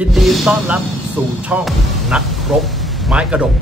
ยินดีต้อนรับสู่ช่องนักรบไม้กระดก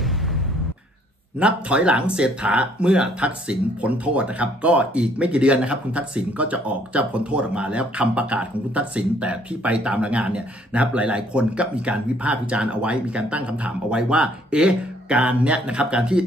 นับถอยหลังเศรษฐาเมื่อทักษิณพ้นโทษนะครับ ก็อีกไม่กี่เดือนนะครับ คุณทักษิณก็จะออกเจ้าพ้นโทษออกมาแล้วคำประกาศของคุณทักษิณแต่ที่ไปตามรายงานเนี่ยนะครับ หลาย ๆ คนก็มีการวิพากษ์วิจารณ์เอาไว้ มีการตั้งคำถามเอาไว้ว่า เอ๊ะการเนี่ยนะครับการที่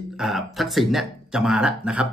ทักษิณเนี่ยจะมาแล้วนะครับ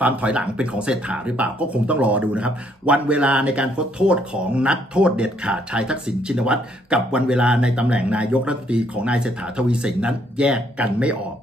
ความถอยหลังเป็นของเศรษฐาหรือเปล่าก็คงต้องรอดูนะครับ วันเวลาในการพ้นโทษของนักโทษเด็ดขาดชายทักษิณชินวัตรกับวันเวลาในตำแหน่งนายกรัฐมนตรีของนายเศรษฐาทวีสินนั้นแยกกันไม่ออก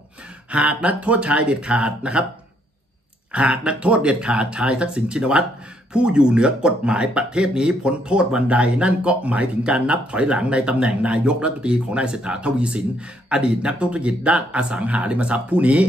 หากนักโทษชายเด็ดขาดนะครับ หากนักโทษเด็ดขาดชายทักษิณชินวัตรผู้อยู่เหนือกฎหมายประเทศนี้พ้นโทษวันใด นั่นก็หมายถึงการนับถอยหลังในตำแหน่งนายกรัฐมนตรีของนายเศรษฐาทวีสิน อดีตนักธุรกิจด้านอสังหาริมทรัพย์ผู้นี้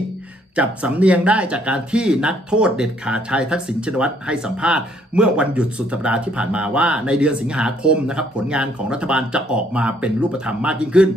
จับสำเนียงได้จากการที่นักโทษเด็ดขาดชายทักษิณชินวัตรให้สัมภาษณ์เมื่อวันหยุดสุดสัปดาห์ที่ผ่านมาว่า ในเดือนสิงหาคมนะครับผลงานของรัฐบาลจะออกมาเป็นรูปธรรมมากยิ่งขึ้น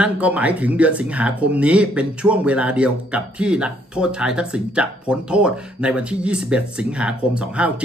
นั่นก็หมายถึงเดือนสิงหาคมนี้เป็นช่วงเวลาเดียวกับที่นักโทษชายทักษิณจะพ้นโทษในวันที่ 21 สิงหาคม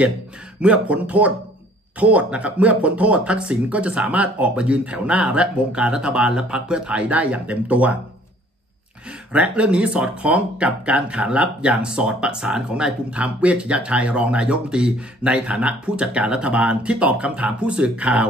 257 เมื่อพ้นโทษโทษนะครับเมื่อพ้นโทษทักษิณก็จะสามารถออกมายืนแถวหน้า และวงการรัฐบาลและพรรคเพื่อไทยได้อย่างเต็มตัว และเรื่องนี้สอดคล้องกับการขานรับอย่างสอดประสานของนายภูมิธรรมเวชยชัยรองนายกรัฐมนตรีในฐานะผู้จัดการรัฐบาลที่ตอบคำถามผู้สื่อข่าว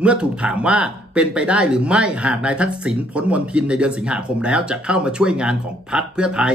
เมื่อถูกถามว่าเป็นไปได้หรือไม่หากนายทักษิณพ้นมนทินในเดือนสิงหาคมแล้วจะเข้ามาช่วยงานของพักเพื่อไทย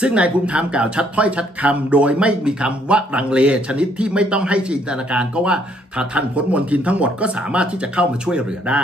ซึ่งนายภูมิธรรมกล่าวชัดถ้อยชัดคำโดยไม่มีคำว่ารังเล ชนิดที่ไม่ต้องให้จินตนาการก็ว่าถ้าท่านพ้นมนทินทั้งหมดก็สามารถที่จะเข้ามาช่วยเหลือได้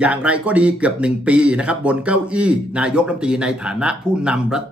อย่างไรก็ดีเกือบหนึ่งปีนะครับบนเก้าอี้นายกรัฐมนตรีในฐานะผู้นำรัฐ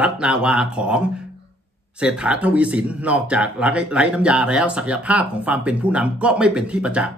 รัฐนาวาของเศรษฐาทวีสินนอกจากไร้น้ำยาแล้วศักยภาพของความเป็นผู้นำก็ไม่เป็นที่ประจักษ์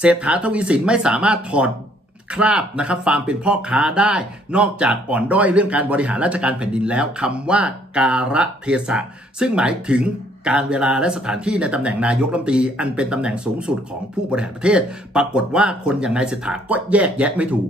เศรษฐาทวีสินไม่สามารถถอด คราบนะครับฟาร์มเป็นพ่อค้าได้ นอกจากอ่อนด้อยเรื่องการบริหารราชการแผ่นดินแล้วคำว่าการะเทศะ ซึ่งหมายถึง การเวลาและสถานที่ในตำแหน่งนายกรัฐมนตรีอันเป็นตำแหน่งสูงสุดของผู้บริหารประเทศ ปรากฏว่าคนอย่างนายเศรษฐาก็แยกแยะไม่ถูก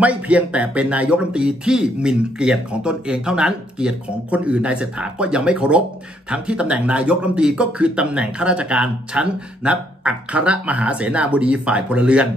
ไม่เพียงแต่เป็นนายกรัฐมนตรีที่หมิ่นเกียรติของตนเองเท่านั้น เกียรติของคนอื่นนายเศรษฐาก็ยังไม่เคารพ ทั้งที่ตำแหน่งนายกรัฐมนตรีก็คือตำแหน่งข้าราชการชั้นนับอัครมหาเสนาบดีฝ่ายพลเรือน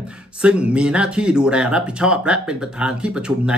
ซึ่งมีหน้าที่ดูแลรับผิดชอบ และเป็นประธานที่ประชุมใน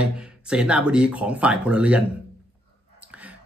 เสนาบดีของฝ่ายพลเรือน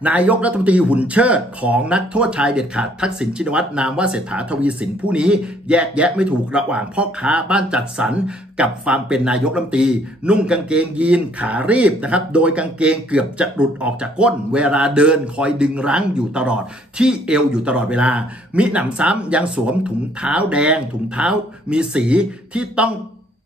นายกรัฐมนตรีหุ่นเชิดของนักโทษชายเด็ดขาดทักษิณชินวัตรนามว่าเศรษฐาทวีสินผู้นี้ แยกแยะไม่ถูกระหว่างพ่อค้าบ้านจัดสรรกับความเป็นนายกรัฐมนตรี นุ่งกางเกงยีนขารีบนะครับโดยกางเกงเกือบจะหลุดออกจากก้น เวลาเดินคอยดึงรั้งอยู่ตลอด ที่เอวอยู่ตลอดเวลา มิหนำซ้ำยังสวมถุงเท้าแดง ถุงเท้ามีสีที่ต้อง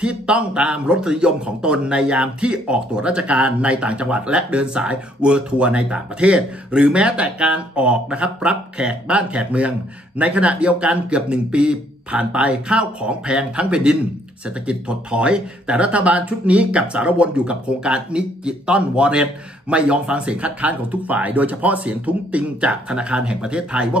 ที่ต้องตามรถนิยมของตนในยามที่ออกตรวจราชการในต่างจังหวัด และเดินสายเวอร์ทัวร์ในต่างประเทศ หรือแม้แต่การออกนะครับรับแขกบ้านแขกเมือง ในขณะเดียวกันเกือบหนึ่งปีผ่านไปข้าวของแพงทั้งแผ่นดิน เศรษฐกิจถดถอย แต่รัฐบาลชุดนี้กับสารวนอยู่กับโครงการนิจิตอนวอร์เรตไม่ยอมฟังเสียงคัดค้านของทุกฝ่าย โดยเฉพาะเสียงทุ้งติงจากธนาคารแห่งประเทศไทยว่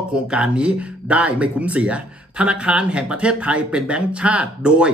าโครงการนี้ได้ไม่คุ้มเสีย ธนาคารแห่งประเทศไทยเป็นแบงก์ชาติโดย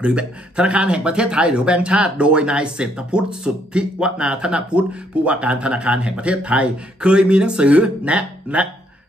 หรือธนาคารแห่งประเทศไทยหรือแบงก์ชาติ โดยนายเศรษฐพุทธสุทธิวนาธนพุทธผู้ว่าการธนาคารแห่งประเทศไทย เคยมีหนังสือแนะแนะ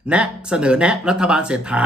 แนะเสนอแนะรัฐบาลเศรษฐา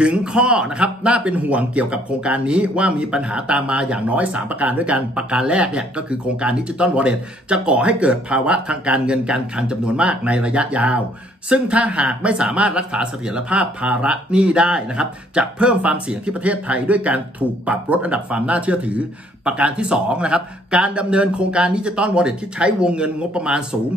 ถึงข้อนะครับน่าเป็นห่วงเกี่ยวกับโครงการนี้ว่ามีปัญหาตามมาอย่างน้อย 3 ประการด้วยกันประการแรกเนี่ยก็คือโครงการดิจิตอลวอลเล็ตจะก่อให้เกิดภาวะทางการเงินการคลังจำนวนมากในระยะยาวซึ่งถ้าหากไม่สามารถรักษาเสถียรภาพภาระหนี้ได้นะครับ จะเพิ่มความเสี่ยงที่ประเทศไทย ด้วยการถูกปรับลดอันดับความน่าเชื่อถือ ประการที่2นะครับการดำเนินโครงการดิจิตอลวอลเล็ตที่ใช้วงเงินงบประมาณสูง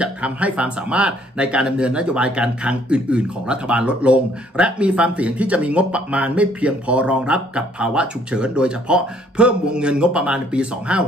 จะทำให้ความสามารถในการดำเนินนโยบายการคลังอื่น ๆ ของรัฐบาลลดลง และมีความเสี่ยงที่จะมีงบประมาณไม่เพียงพอรองรับกับภาวะฉุกเฉิน โดยเฉพาะเพิ่มวงเงินงบประมาณในปี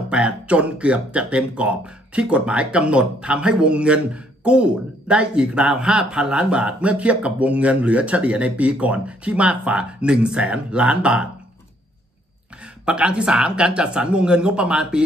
2568 จนเกือบจะเต็มกรอบที่กฎหมายกำหนดทำให้วงเงิน กู้ได้อีกราว 5,000 ล้านบาท เมื่อเทียบกับวงเงินเหลือเฉลี่ยในปีก่อนที่มากกว่า1แสนล้านบาท ประการที่ 3 การจัดสรรวงเงินงบประมาณปี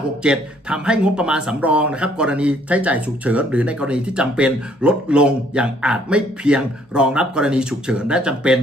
2567ทำให้งบประมาณสำรองนะครับกรณีใช้จ่ายฉุกเฉิน หรือในกรณีที่จำเป็นลดลงอย่างอาจไม่เพียงรองรับกรณีฉุกเฉินและจำเป็น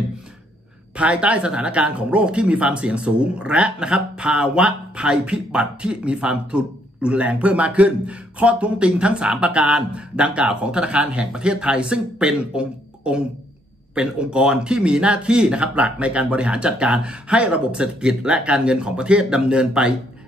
ภายใต้สถานการณ์ของโรคที่มีความเสี่ยงสูง และนะครับภาวะภัยพิบัติที่มีความทุ รุนแรงเพิ่มมากขึ้น ข้อทุงติงทั้ง 3 ประการดังกล่าวของธนาคารแห่งประเทศไทย ซึ่งเป็นองค์องค์เป็นองค์กรที่มีหน้าที่นะครับหลักในการบริหารจัดการให้ระบบเศรษฐกิจและการเงินของประเทศดำเนินไป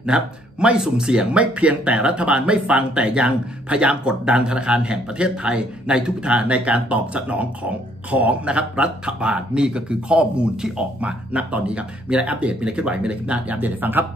นะครับไม่สุ่มเสี่ยงไม่เพียงแต่รัฐบาลไม่ฟังแต่ยังพยายามกดดันธนาคารแห่งประเทศไทย ในทุกทางในการตอบสนองของของนะครับรัฐบาลนี่ก็คือข้อมูลที่ออกมาณตอนนี้ครับมีอะไรอัปเดตมีอะไรเคลื่อนไหวมีอะไรขึ้นหน้าอัปเดตให้ฟังครับ